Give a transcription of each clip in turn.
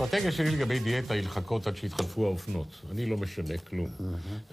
האסטרטגיה שלי לגבי דיאטה היא לחכות עד שיתחלפו האופנות. אני לא משנה כלום.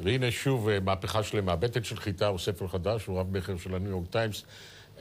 והנה שוב אה, מהפכה שלמה. הבטן של חיטה הוא ספר חדש, הוא רב מכר של הניו יורק טיימס.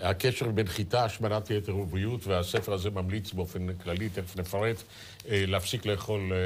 הקשר בין חיטה, השמנת יתר ובריאות, והספר הזה ממליץ באופן כללי, תכף נפרט, אה, להפסיק לאכול אה,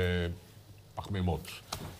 פחמימות,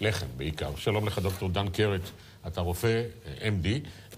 לחם בעיקר. שלום לך, דוקטור דן קרת. אתה רופא, MD,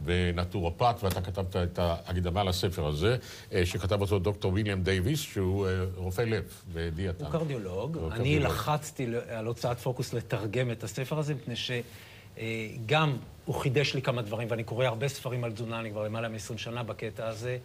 ונטורופט, ואתה כתבת את ההקדמה לספר הזה, אה, שכתב אותו דוקטור ויליאם דייוויס, שהוא אה, רופא לב ודיאטה. הוא קרדיולוג. אני לחצתי על הוצאת פוקוס לתרגם את הספר הזה, מפני שגם הוא חידש לי כמה דברים, ואני קורא הרבה ספרים על תזונה, אני כבר למעלה מ-20 שנה בקטע הזה,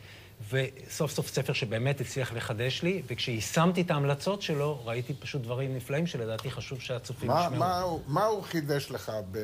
וסוף סוף ספר שבאמת הצליח לחדש לי, וכשיישמתי את ההמלצות שלו, ראיתי פשוט דברים נפלאים שלדעתי חשוב שהצופים ישמעו. מה, מה הוא חידש לך ב...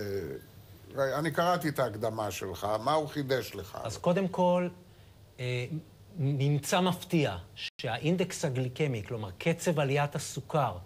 אני קראתי את ההקדמה שלך, מה הוא חידש לך? אז קודם כל, אה, ממצא מפתיע שהאינדקס הגליקמי, כלומר קצב עליית הסוכר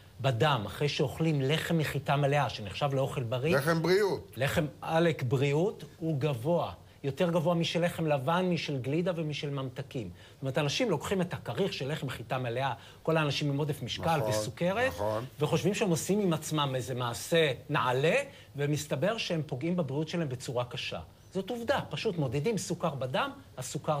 בדם, אחרי שאוכלים לחם מחיטה מלאה, שנחשב לאוכל בריא... לחם בריאות. לחם עלק בריאות, הוא גבוה. יותר גבוה משל לחם לבן, משל גלידה ומשל ממתקים. זאת אומרת, אנשים לוקחים את הכריך של לחם חיטה מלאה, כל האנשים עם עודף משקל נכון, וסוכרת, נכון. וחושבים שהם עושים עם עצמם איזה מעשה נעלה, ומסתבר שהם פוגעים בבריאות שלהם בצורה קשה. זאת עובדה, פשוט מודדים סוכר בדם, הסוכר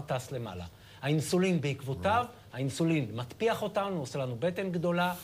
טס למעלה. האינסולין בעקבותיו, האינסולין מטפיח אותנו, עושה לנו בטן גדולה,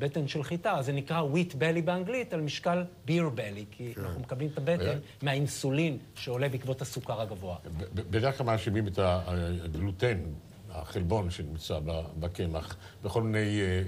בטן של חיטה, זה נקרא wheat belly באנגלית, על משקל beer belly, כי כן. אנחנו מקבלים את הבטן מהאינסולין שעולה בעקבות הסוכר הגבוה. בדרך כלל מאשימים את הגלוטן, החלבון שנמצא בקמח, בכל מיני אה,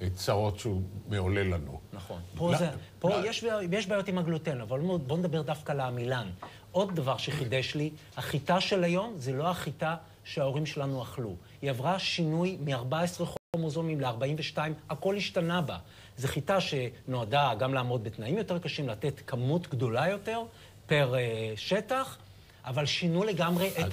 אה, צרות שהוא מעולל לנו. נכון. פה, זה, פה יש, יש בעיות עם הגלוטן, אבל בואו נדבר דווקא על העמילן. עוד דבר שחידש לי, החיטה של היום זה לא החיטה שההורים שלנו אכלו. היא עברה שינוי מ-14 כרומוזומים ל-42, הכל השתנה בה. זו חיטה שנועדה גם לעמוד בתנאים יותר קשים, לתת כמות גדולה יותר פר uh, שטח, אבל שינו לגמרי את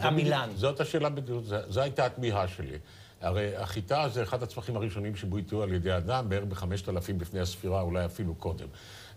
המילן. זאת השאלה בדיוק, זו הייתה התמיהה שלי. הרי החיטה זה אחד הצמחים הראשונים שבויתו על ידי אדם, בערך בחמשת אלפים לפני הספירה, אולי אפילו קודם.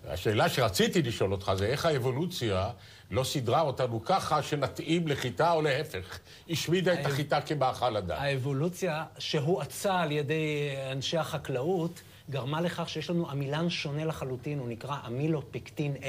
השאלה שרציתי לשאול אותך זה איך האבולוציה לא סידרה אותנו ככה שנתאים לחיטה או להפך. השמידה את החיטה כמאכל אדם. האבולוציה שהואצה על ידי אנשי החקלאות גרמה לכך שיש לנו עמילן שונה לחלוטין, הוא נקרא אמילופקטין A,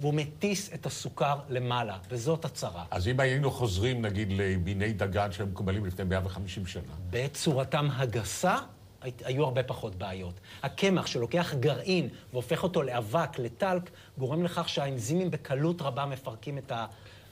והוא מטיס את הסוכר למעלה, וזאת הצרה. אז אם היינו חוזרים, נגיד, לביני דגן שהם מקובלים לפני 150 שנה. בצורתם הגסה, היו הרבה פחות בעיות. הקמח שלוקח גרעין והופך אותו לאבק, לטלק, גורם לכך שהאנזימים בקלות רבה מפרקים את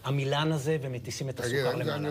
העמילן הזה ומטיסים את הסוכר למעלה.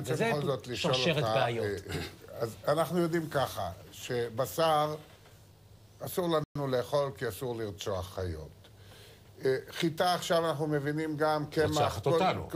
לשאול אותך... בעיות. אה, אז אנחנו יודעים ככה, שבשר אסור לנו לאכול כי אסור לרצוח חיות. אה, חיטה עכשיו אנחנו מבינים גם קמח... רוצחת אותנו.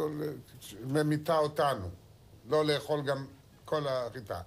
ממיתה אותנו. לא לאכול גם כל החיטה.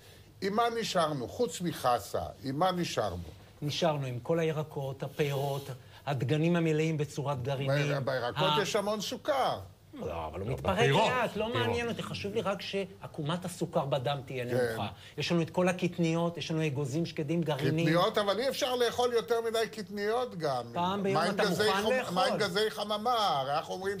עם מה נשארנו? חוץ מחסה, עם מה נשארנו? נשארנו עם כל הירקות, הפירות, הדגנים המלאים בצורת גרעינים. בירקות יש המון סוכר. לא, אבל הוא מתפרק לאט, לא מעניין אותי. חשוב לי רק שעקומת הסוכר בדם תהיה כן. נמוכה. יש לנו את כל הקטניות, יש לנו אגוזים, שקדים, גרעינים. קטניות, אבל אי אפשר לאכול יותר מדי קטניות גם. פעם ביום אתה מוכן לאכול. מה עם גזי חממה? הרי אנחנו אומרים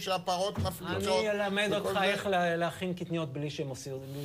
שהפרות מפליצות. אני אלמד אותך איך להכין קטניות בלי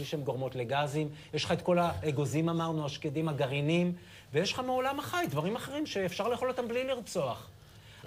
שהן גורמות לגזים. יש לך את כל האגוזים, אמרנו, השקדים, הגרעינים, ויש לך מעולם החי דברים אחרים שאפשר לאכול אותם בלי לרצוח.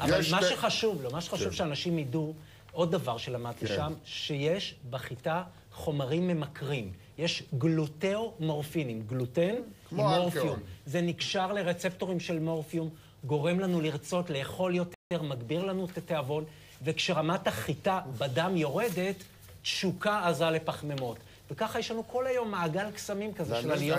אבל מה שחשוב לו, מה שחשוב. שאנשים ידעו... עוד דבר שלמדתי כן. שם, שיש בחיטה חומרים ממכרים. יש גלוטאו-מורפינים, גלוטן עם מורפיום. זה נקשר לרצפטורים של מורפיום, גורם לנו לרצות לאכול יותר, מגביר לנו את התיאבון, וכשרמת החיטה בדם יורדת, תשוקה עזה לפחמימות. וככה יש לנו כל היום מעגל קסמים כזה של עליות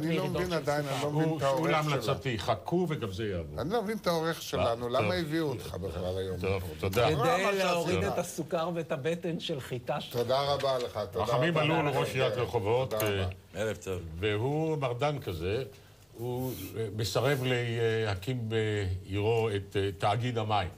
וירידות. אני לא מבין עדיין, אני לא מבין את העורך שלנו. כולם להמלצתי, חכו וגם זה יעבור. אני לא מבין את העורך שלנו, למה הביאו אותך בכלל היום? טוב, תודה. כדי להוריד את הסוכר ואת הבטן של חיטה שלך. תודה רבה לך, תודה רבה. רחמים עלול, ראש עיריית רחובות. אה, ערב טוב. והוא מרדן כזה. הוא מסרב להקים בעירו את אה, תאגיד המים.